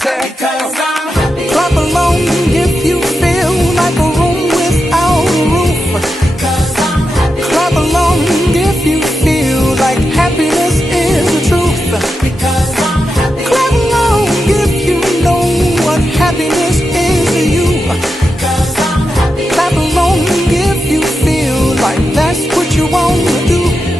Because I'm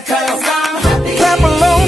because I'm happy. Clap along.